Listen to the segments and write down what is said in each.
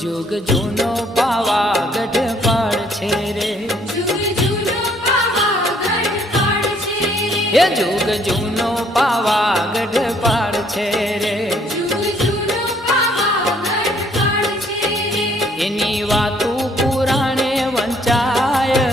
જુગ જૂનો પાવાગઢ પાડ છે રે. એ જુગ જૂનો પાવાગઢ પાડ છે રે. એની વાતો પુરાણે વંચાય.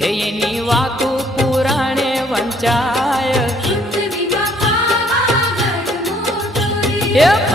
એની વાતો પુરાણે વંચાય. Yep.